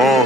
Uh.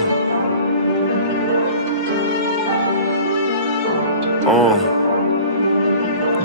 Uh.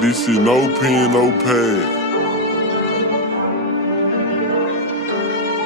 This is no pen, no pad.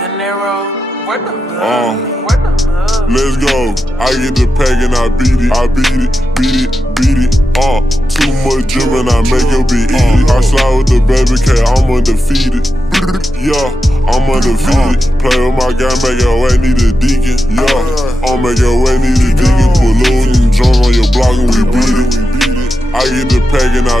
De Niro, where the love? Uh. Where the love? Let's go. I get the pack and I beat it. I beat it, beat it, beat it. Uh, too much drip and I make your be eat it. I slide with the baby K, I'm undefeated. Yeah, I'm undefeated. Play with my guy, make your way, need a deacon. Yeah, I'll make your way, need a deacon. Put loads and drums on your block and we beat it. I get the pack and I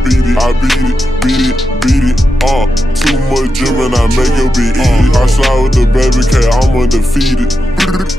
beat it. I beat it, beat it, beat it. Uh, too much drip and I make your be it. I slide with the baby K, I'm undefeated.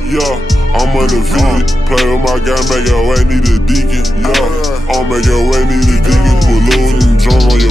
Yeah, I'm undefeated. Play with my guy, make your way, need a deacon. Yeah, I'll make your way, need a deacon. Put loads and drums on your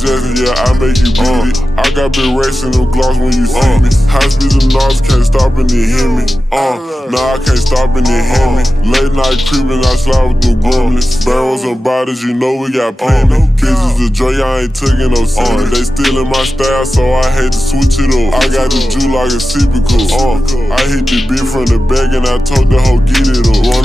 Jackson, yeah, I make you beat it. I got big racks racing them gloss when you see me. High speed and knobs can't stop and they hear me. Uh, nah, I can't stop and they hear me. Late night creeping, I slide with the gremlins. Barrels and bodies, you know we got plenty. Kisses of joy, I ain't taking no city. They stealing my style, so I hate to switch it up. I got the Jew like a typical. Uh, I hit the beat from the back and I told the hoe get it up. Run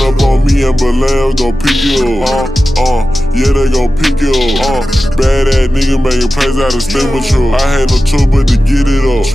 up on me and Belair gon' pick it up. Uh, uh, yeah, they gon' pick it up. Uh, bad ass nigga making plays out of stem patrol. I had no choice but to get it up.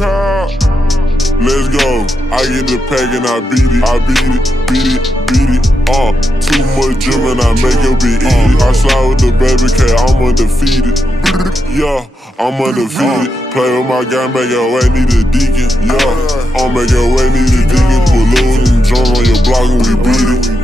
Let's go. I get the pack and I beat it. I beat it, beat it, beat it. Uh, too much drip and I make your be it. I slide with the baby K, I'm undefeated. Yeah, I'm undefeated. Play with my guy, make your way, need a deacon. Yeah, I'll make your way, need a deacon. Put loads and drums on your block and we beat it.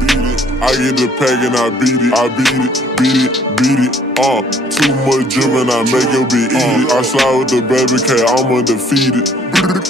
I get the pack and I beat it. I beat it, beat it, beat it. Uh, too much drip and I make it be eat it. I slide with the baby K, I'm undefeated.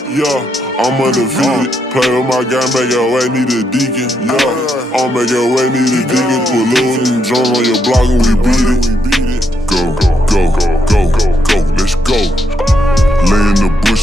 Yeah, I'm undefeated. Play with my guy, make your way, need a deacon. Yeah, I'll make your way, need a deacon. Put loads and drums on your block and we beat it. Go, go, go, go, go.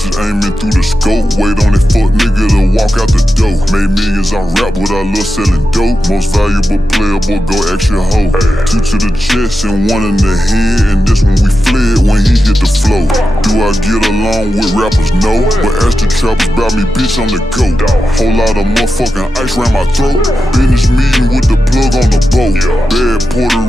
Bushes, aiming through the scope. Wait on that fuck nigga to walk out the door. Made millions, I rap, but I love selling dope. Most valuable player, boy, go extra hoe. Two to the chest and one in the head, and this one we fled when he hit the flow. Do I get along with rappers? No, but ask the trappers about me, bitch, I'm the goat. Whole lot of motherfucking ice round my throat. Business meeting with the plug on the boat. Bad Puerto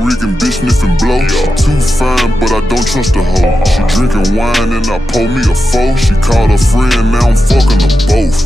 Rican bitch sniffing blow. Too fine, but I don't trust the hoe. Drinking wine and I pull me a foe. She called a friend, now I'm fucking them both.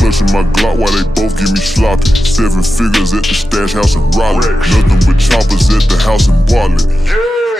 Clutching my Glock while they both give me sloppy. Seven figures at the stash house in Raleigh. Nothing but choppers at the house in Bartlett. Yeah,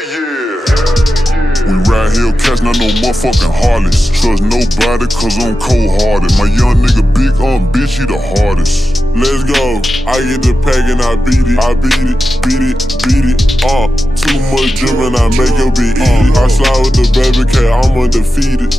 yeah, yeah. We ride Hellcats, not no motherfucking Harleys. Trust nobody, cause I'm cold hearted. My young nigga big on bitch, he the hardest. Let's go. I get the pack and I beat it. I beat it, beat it, beat it. Uh, too much drip and I make your be it. I slide with the baby K, I'm undefeated.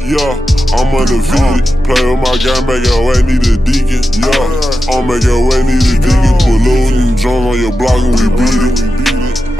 Yeah, I'm undefeated. Play with my guy, make your way, need a deacon. Yeah, I'll make your way, need a deacon. Put loads and drums on your block and we beat it.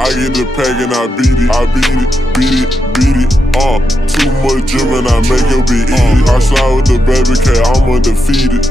I get the pack and I beat it. I beat it, beat it, beat it. Uh, too much drip and I make your be it. I slide with the baby K, I'm undefeated.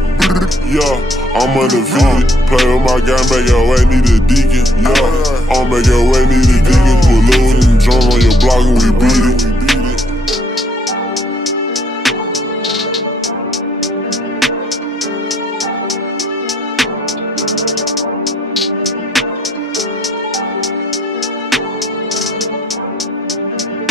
Yeah, I'm undefeated. Play with my guy, make your way, need a deacon. Yeah, I'll make your way, need a deacon. Put loads and drums on your block